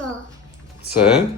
Що? Це.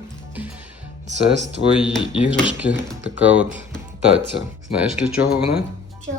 Це з твоєї іграшки така от таця. Знаєш для чого вона? Що?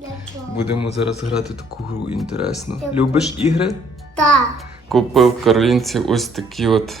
Для чого? Будемо зараз грати таку гру інтересно. Яку? Любиш ігри? Так. Купив Каролінці ось такі от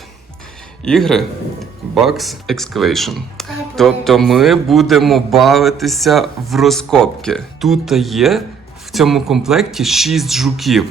ігри Bugs Excavation. Тобто ми будемо бавитися в розкопки. Тут є в цьому комплекті 6 жуків.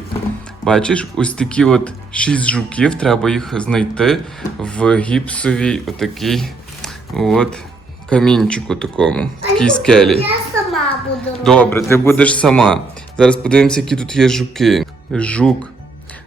Бачиш, ось такі от 6 жуків, треба їх знайти в гіпсовій отакій от камінчику такому, такій скелі. Я сама буду. Добре, ти будеш сама. Зараз подивимося, які тут є жуки. Жук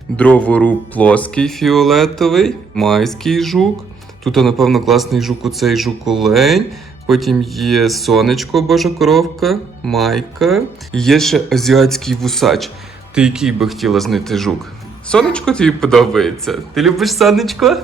дроворуб плоский фіолетовий, майський жук. Тут, напевно, класний жук оцей жук олень. Потім є сонечко, божа коровка, майка. Є ще азіатський вусач. Ти який би хотіла знайти жук? Сонечко тобі подобається. Ти любиш сонечко?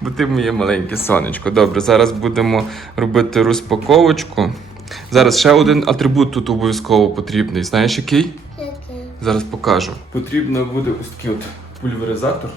Бо ти моє маленьке сонечко. Добре, зараз будемо робити розпаковочку. Зараз ще один атрибут тут обов'язково потрібний. Знаєш який? Який? Зараз покажу. Потрібно буде ось такий от пульверизатор.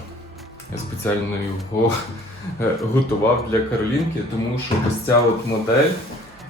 Я спеціально його е, готував для Каролінки, тому що ось ця от модель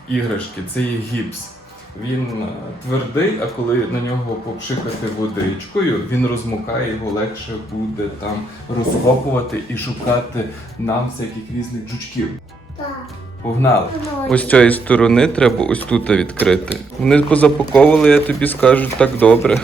іграшки це є гіпс. Він е, твердий, а коли на нього попшикати водичкою, він розмокає, його легше буде там розкопувати і шукати нам всяких різних жучків. Так. Погнали! Ось цієї сторони треба ось тут відкрити. Вони позапаковували, я тобі скажу так добре.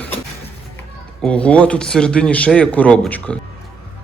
Ого, тут всередині ще є коробочка.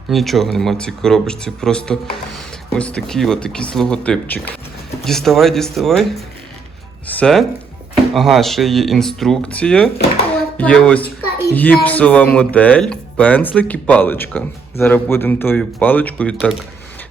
Нічого нема в цій коробочці, просто ось такий от якийсь логотипчик. Діставай, діставай. Все. Ага, ще є інструкція. Є ось гіпсова модель, пензлик і паличка. Зараз будемо тою паличкою так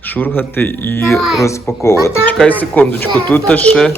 шургати і розпаковувати. Чекай секундочку, тут ще.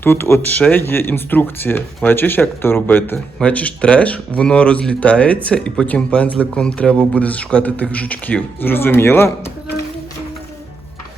Тут от ще є інструкція. Бачиш, як то робити? Бачиш, треш, воно розлітається, і потім пензликом треба буде шукати тих жучків. Зрозуміла?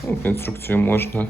Ну, інструкцію можна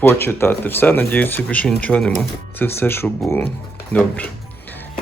почитати. Все, надіюся, більше нічого нема. Це все, що було. Добре.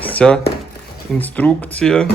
Вся інструкція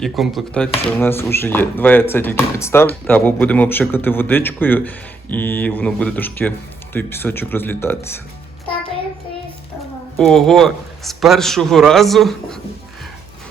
і комплектація у нас вже є. Давай я це тільки підставлю. Та, бо будемо пшикати водичкою, і воно буде трошки той пісочок розлітатися. Тато, я тристала. Ого, з першого разу.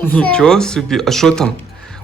Нічого собі. А що там?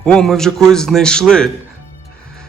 О, ми вже когось знайшли.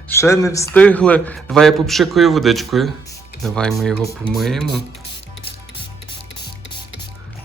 Ще не встигли. Давай я попшикаю водичкою. Давай ми його помиємо.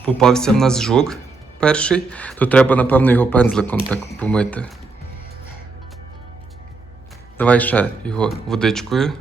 Попався в нас жук перший, то треба, напевно, його пензликом так помити. Давай ще його водичкою.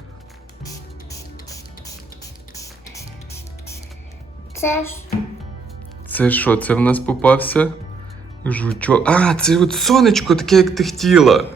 Це ж Це що, це в нас попався? Жучок. А, це от сонечко, таке, як ти хотіла.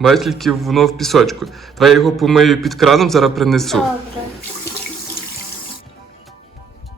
Бачиш, тільки воно в пісочку. Давай я його помию під краном, зараз принесу. добре.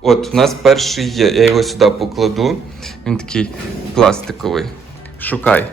От, у нас перший є. Я його сюди покладу. Він такий пластиковий. Шукай.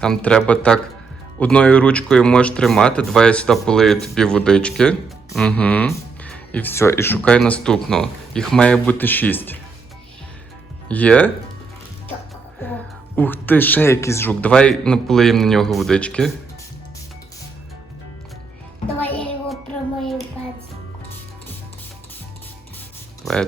Там треба так. Одною ручкою можеш тримати. Давай я сюди полию тобі водички. Угу. І все. І шукай наступного. Їх має бути шість. Є? Ух ти, ще якийсь жук. Давай наполиємо на нього водички. Давай я його промию пензлик.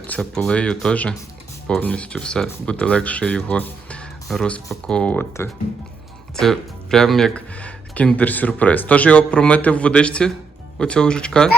Це полию теж повністю все. Буде легше його розпаковувати. Це прям як кіндер-сюрприз. Тож його промити в водичці оцього жучка.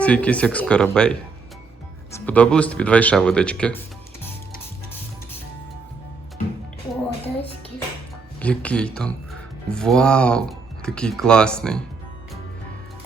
Це якийсь як скарабей. Сподобалось тобі? Давай ще водички. Який. Який там? Вау! Такий класний.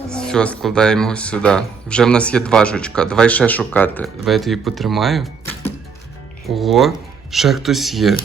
Все, складаємо його сюди. Вже в нас є два жучка. Давай ще шукати. Давай я тобі потримаю. Ого, ще хтось є.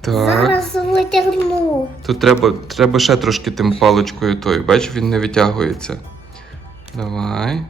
Так. Зараз витягну. Тут треба, треба ще трошки тим паличкою тою. Бачиш, він не витягується. Давай.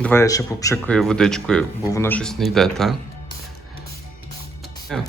Давай я ще попшикаю водичкою, бо воно щось не йде, так?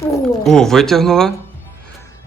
О, О, витягнула?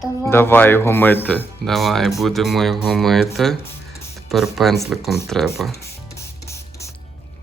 Давай. Давай його мити. Давай, будемо його мити. Тепер пензликом треба.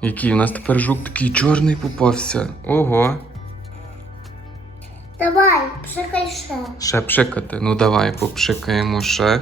Який у нас тепер жук такий чорний попався. Ого. Давай, пшикай ще. Ще пшикати. Ну давай, попшикаємо ще.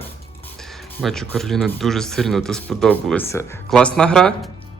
Бачу, Карліну дуже сильно то сподобалося. Класна гра?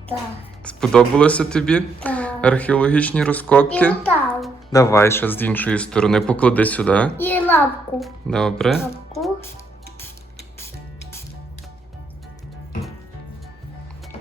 Так, Сподобалося тобі? так. Археологічні І розкопки? Давай ще з іншої сторони. Поклади сюди. І лапку. Добре. Лапку.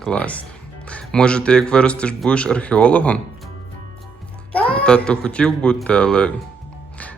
Клас. Може, ти як виростеш, будеш археологом? Так. Тато хотів бути, але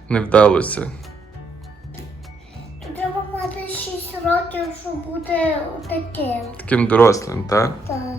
не вдалося. Тут треба мати 6 років, щоб бути таким. Таким дорослим, так? Так.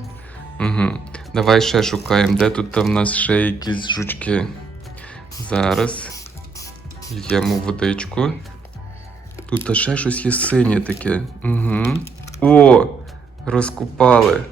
Угу. Давай ще шукаємо, де тут там в нас ще якісь жучки. Зараз. Льємо водичку. Тут ще щось є синє таке. Угу. О! Розкупали.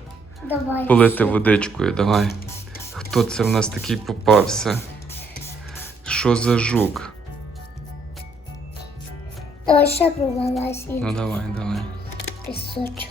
Давай. Полити водичкою, давай. Хто це в нас такий попався? Що за жук? Давай ще провалась Ну давай, давай. пісочок.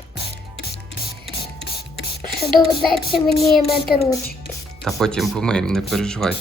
Що доведеться мені мити ручки. Та потім помиємо, не переживай.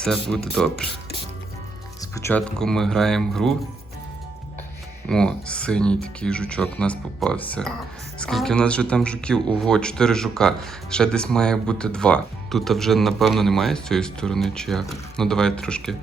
Все буде добре. Спочатку ми граємо гру. О, синій такий жучок у нас попався. Скільки у нас вже там жуків? Ого, чотири жука. Ще десь має бути два. Тут вже, напевно, немає з цієї сторони, чи як? Ну давай трошки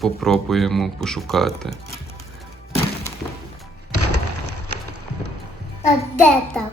попробуємо пошукати. А де так?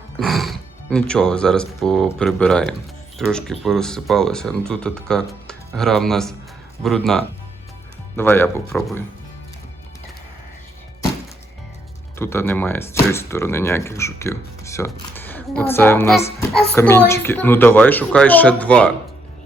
Нічого, зараз поприбираємо. Трошки порозсипалося. Ну тут така гра в нас брудна. Давай я попробую. Тут немає з цієї сторони ніяких жуків. Все. Ну, Оце да. в нас А з камінчики. тої Ну давай шукай ще два.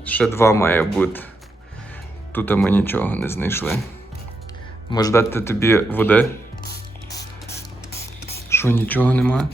Ще два має бути. Тут ми нічого не знайшли. Може дати тобі води? Що, нічого нема?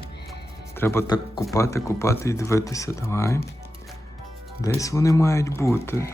Треба так купати, купати і дивитися. Давай. Десь вони мають бути.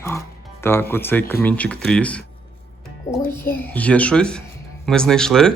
Так, оцей камінчик тріс. Ой, є. Щось? Ми знайшли?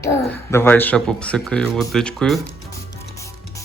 Так. Давай ще попсикаю водичкою.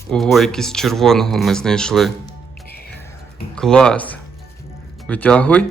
Ого, якийсь червоного ми знайшли. Клас. Витягуй.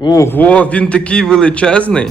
Ого, він такий величезний.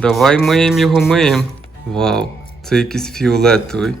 Давай миємо його миємо. Вау, це якийсь фіолетовий.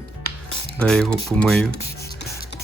Дай його помию.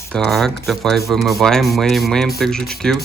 Так, давай вимиваємо, миємо, миємо тих жучків.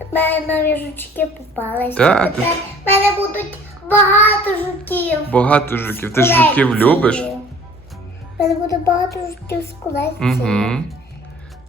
У мене нові жучки попались. Так. Тепер в мене будуть багато жуків. Багато жуків. Ти ж жуків любиш? В мене буде багато жуків з колекції. Угу.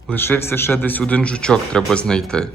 Лишився ще десь один жучок треба знайти.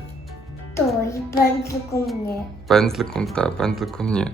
Той бензику мені. Пензликом та пензликом ні.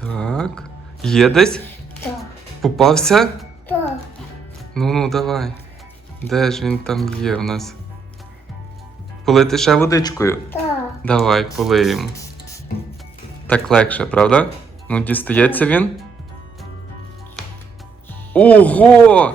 Так. Є десь? Так. Попався? Так. Ну ну давай. Де ж він там є в нас? Полити ще водичкою? Так. Давай, полиємо. Так легше, правда? Ну, дістається він. Ого!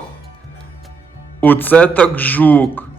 Оце так жук.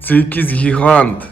Це якийсь гігант.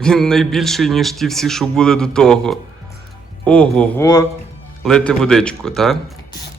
Він найбільший, ніж ті всі, що були до того. Ого-го. Лити водичку, так?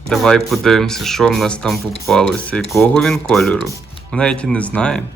Давай подивимося, що в нас там попалося. Якого він кольору? Ми навіть і не знаємо,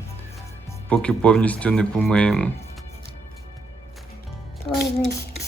поки повністю не помиємо.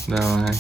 Давай.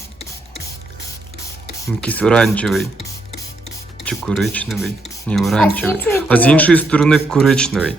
Він Якийсь оранжевий. Чи коричневий? Ні, оранжевий. іншої А з іншої сторони коричневий.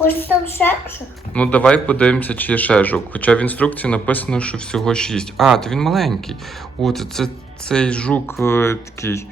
Може там шекшик? Ну давай подивимося, чи є ще жук. Хоча в інструкції написано, що всього 6. А, то він маленький. О, це, це цей жук е, такий,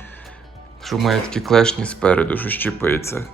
що має такі клешні спереду, що щіпається.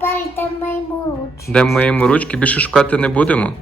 Тепер йдемо моєму ручку. Де ми йому ручки, більше шукати не будемо?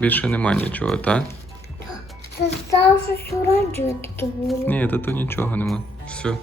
Більше нема нічого, так? Це щось оранжеве таке було. Ні, та то нічого нема. Все.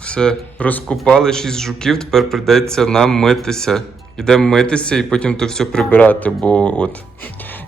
Все. Розкупали шість жуків, тепер прийдеться нам митися. Йдемо митися і потім то все прибирати, бо от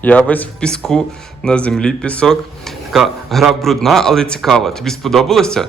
я весь в піску, на землі пісок. Така гра брудна, але цікава. Тобі сподобалося?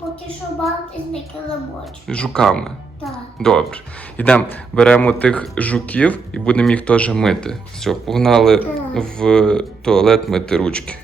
Поки що бавитись на килимочку. Жуками. Так. Добре. Йдемо, беремо тих жуків і будемо їх теж мити. Все, погнали в туалет мити ручки.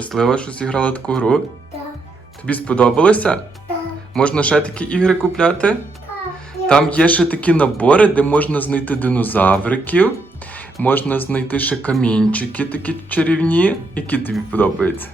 Щаслива, що зіграла таку гру? Так, Тобі сподобалося? так, Можна ще такі ігри купляти? так. Там є ще такі набори, де можна знайти динозавриків, можна знайти ще камінчики такі чарівні. Які тобі подобаються?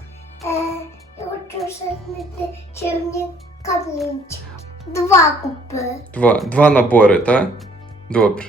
Е, червні камінчики. Два купи. Два, два набори, так? Добре.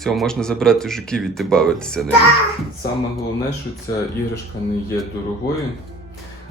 Все, можна забрати жуків і ти бавитися ними. Саме головне, що ця іграшка не є дорогою,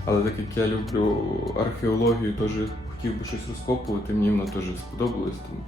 але так як я люблю археологію, теж хотів би щось розкопувати, мені воно теж сподобалось, тому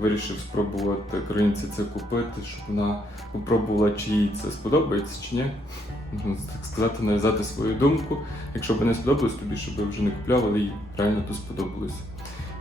вирішив спробувати Каролінці це купити, щоб вона попробувала, чи їй це сподобається, чи ні. Можна так сказати, нав'язати свою думку. Якщо б не сподобалось тобі, щоб я вже не купляв, але їй реально то сподобалось.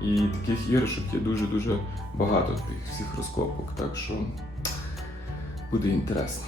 І таких іграшок є дуже-дуже багато тих всіх розкопок, так що буде інтересно.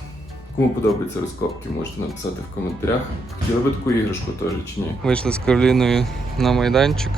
Кому подобаються розкопки, можете написати в коментарях. Хотіли би таку іграшку теж чи ні? Вийшли з Кароліною на майданчик.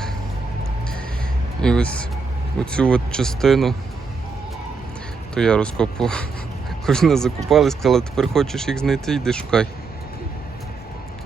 І ось оцю от частину то я розкопував. Кароліна закопала і сказала, тепер хочеш їх знайти, йди шукай.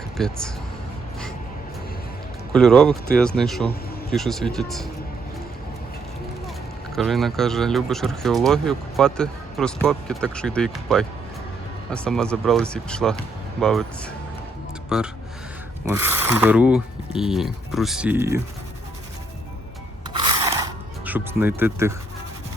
Капець. Кольорових то я знайшов, ті, що світяться. Кароліна каже, любиш археологію, купати розкопки, так що йди і купай. А сама забралася і пішла бавитися. Тепер от беру і просію, щоб знайти тих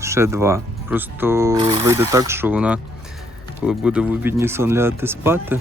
ще два. Просто вийде так, що вона, коли буде в обідній сон лягати спати,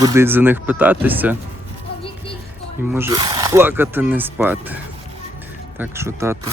буде за них питатися і може плакати не спати. Так що тато.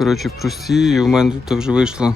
Коротше, просію, у мене тут вже вийшла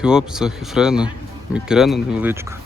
Хіопса, Хефрена, Мікерена невеличка.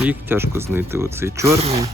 Їх тяжко знайти. Оцей чорний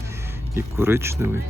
і коричневий.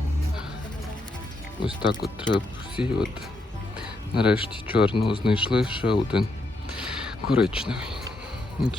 Ось так от треба просіювати. Нарешті чорного знайшли, ще один коричневий.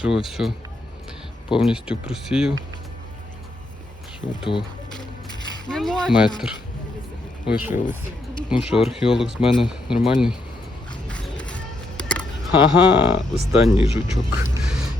Цього все повністю просію. Що то метр лишилось. Ну що, археолог з мене нормальний? Ага, останній жучок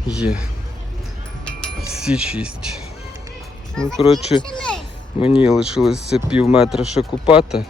є. Всі шість. Ну, коротше, мені лишилося пів метра ще купати.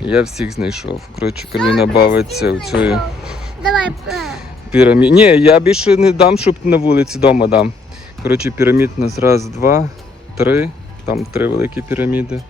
Я всіх знайшов. Коротше, Кароліна бавиться у цій Давай. е. Ні, я більше не дам, щоб на вулиці вдома дам. Коротше, пірамід у нас раз, два, три. Там три великі піраміди.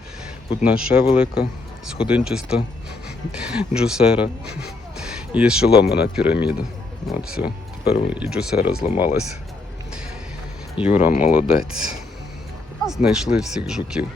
Одна ще велика, сходинчаста джусера. І ще ламана піраміда. От все. Тепер і джусера зламалась. Юра молодець. Знайшли всіх жуків.